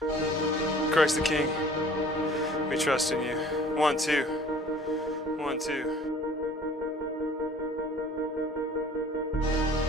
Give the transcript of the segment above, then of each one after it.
Christ the King, we trust in you. One, two. One, two.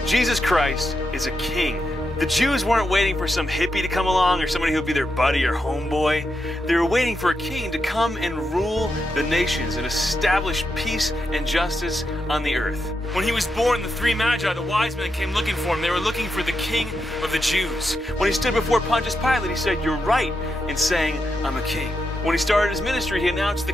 Jesus Christ is a king. The Jews weren't waiting for some hippie to come along or somebody who would be their buddy or homeboy. They were waiting for a king to come and rule the nations and establish peace and justice on the earth. When he was born, the three magi, the wise men, came looking for him. They were looking for the king of the Jews. When he stood before Pontius Pilate, he said, You're right in saying I'm a king. When he started his ministry, he announced, The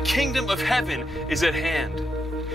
kingdom of heaven is at hand.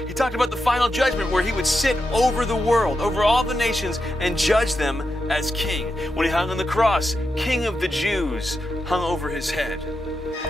He talked about the final judgment where he would sit over the world, over all the nations, and judge them as king. When he hung on the cross, King of the Jews hung over his head.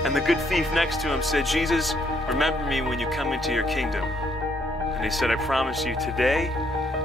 And the good thief next to him said, Jesus, remember me when you come into your kingdom. And he said, I promise you, today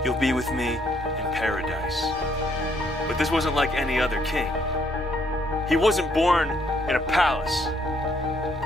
you'll be with me in paradise. But this wasn't like any other king. He wasn't born in a palace,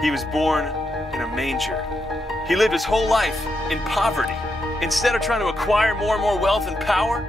he was born in a manger. He lived his whole life in poverty. Instead of trying to acquire more and more wealth and power,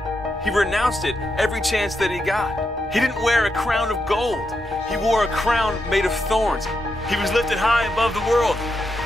he renounced it every chance that he got. He didn't wear a crown of gold. He wore a crown made of thorns. He was lifted high above the world,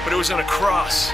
but it was on a cross,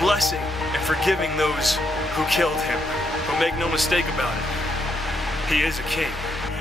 blessing and forgiving those who killed him. But make no mistake about it, he is a king.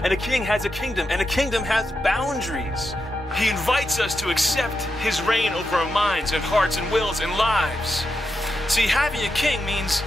And a king has a kingdom, and a kingdom has boundaries. He invites us to accept his reign over our minds and hearts and wills and lives. See, having a king means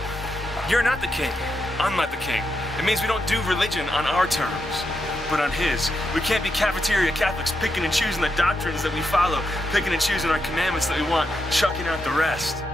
you're not the king. I'm not the king. It means we don't do religion on our terms, but on his. We can't be cafeteria Catholics picking and choosing the doctrines that we follow, picking and choosing our commandments that we want, chucking out the rest.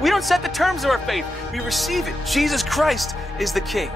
We don't set the terms of our faith, we receive it. Jesus Christ is the king.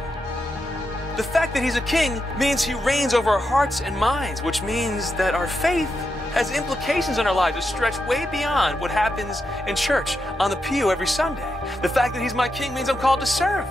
The fact that he's a king means he reigns over our hearts and minds, which means that our faith has implications in our lives that stretch way beyond what happens in church on the pew every Sunday. The fact that he's my king means I'm called to serve.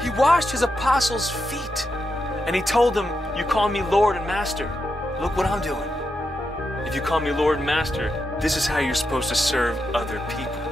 He washed his apostles' feet and he told them, You call me Lord and Master. Look what I'm doing. If you call me Lord and Master, this is how you're supposed to serve other people.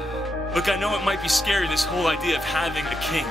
Look, I know it might be scary, this whole idea of having a king.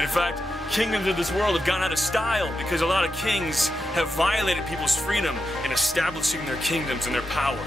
In fact, kingdoms of this world have gone out of style because a lot of kings have violated people's freedom in establishing their kingdoms and their power.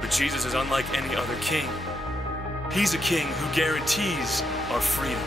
But Jesus is unlike any other king. He's a king who guarantees our freedom.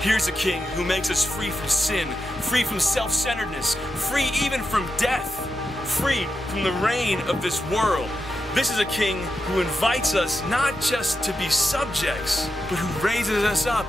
Here's a king who makes us free from sin, free from self centeredness, free even from death, free from the reign of this world. This is a king who invites us not just to be subjects, but who raises us up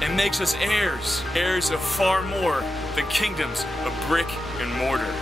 and makes us heirs, heirs of far more than kingdoms of brick and mortar.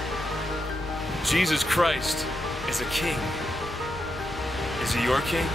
Jesus Christ is a king. Is he your king?